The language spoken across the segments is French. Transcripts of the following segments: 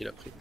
qu'il a pris.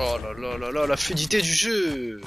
Oh là là là là, la fluidité du jeu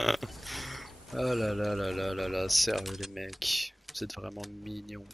Oh là là là là là là, sérieux les mecs, vous êtes vraiment mignons.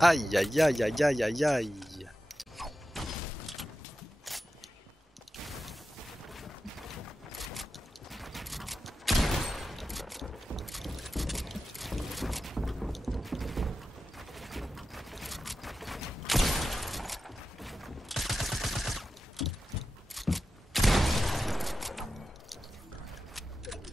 Aïe aïe aïe aïe aïe aïe aïe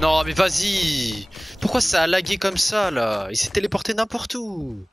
Non mais vas-y. Pourquoi ça a lagué comme ça là? Il s'est téléporté n'importe où.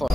Oh.